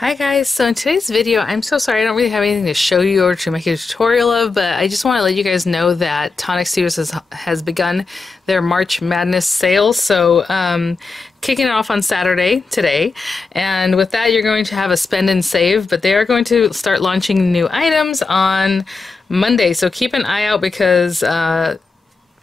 Hi guys, so in today's video, I'm so sorry I don't really have anything to show you or to make a tutorial of, but I just want to let you guys know that Tonic Studios has, has begun their March Madness sale. So, um, kicking it off on Saturday today, and with that, you're going to have a spend and save, but they are going to start launching new items on Monday. So keep an eye out because uh,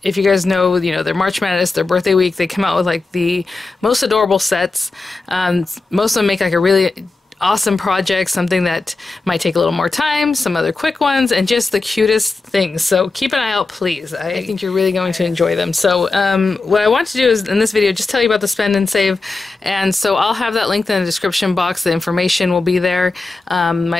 if you guys know, you know, their March Madness, their birthday week, they come out with like the most adorable sets. Um, most of them make like a really awesome project, something that might take a little more time, some other quick ones, and just the cutest things. So keep an eye out, please. I think you're really going to enjoy them. So um, what I want to do is in this video just tell you about the spend and save. And so I'll have that linked in the description box. The information will be there. Um, my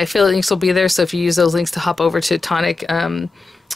affiliate links will be there. So if you use those links to hop over to Tonic, um,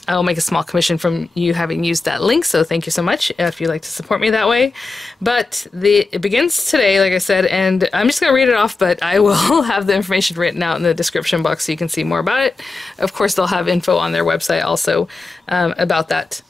I will make a small commission from you having used that link. So thank you so much if you'd like to support me that way. But the it begins today, like I said, and I'm just going to read it off, but I will have the information written out in the description box so you can see more about it. Of course, they'll have info on their website also um, about that.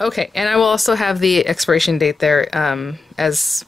Okay, and I will also have the expiration date there um, as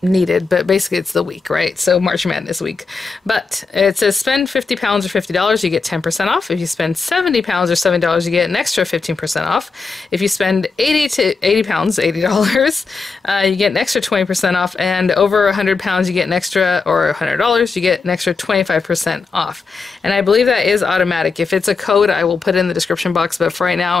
needed, but basically it's the week, right? So March Madness week. But it says spend 50 pounds or $50, you get 10% off. If you spend 70 pounds or $7, you get an extra 15% off. If you spend 80 to 80 pounds, $80, uh, you get an extra 20% off. And over 100 pounds, you get an extra, or $100, you get an extra 25% off. And I believe that is automatic. If it's a code, I will put it in the description box. But for right now,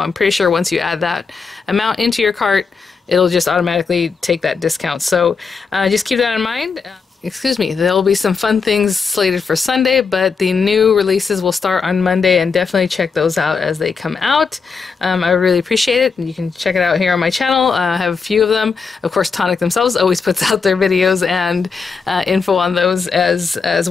I'm pretty sure once you add that amount into your cart, it'll just automatically take that discount. So uh, just keep that in mind. Uh, excuse me, there will be some fun things slated for Sunday, but the new releases will start on Monday and definitely check those out as they come out. Um, I really appreciate it. You can check it out here on my channel. Uh, I have a few of them. Of course, Tonic themselves always puts out their videos and uh, info on those as, as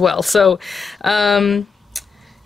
well. So, um,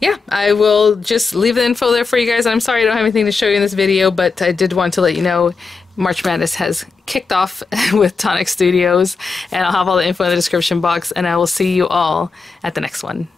yeah, I will just leave the info there for you guys. I'm sorry I don't have anything to show you in this video, but I did want to let you know March Madness has kicked off with Tonic Studios, and I'll have all the info in the description box, and I will see you all at the next one.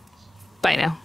Bye now.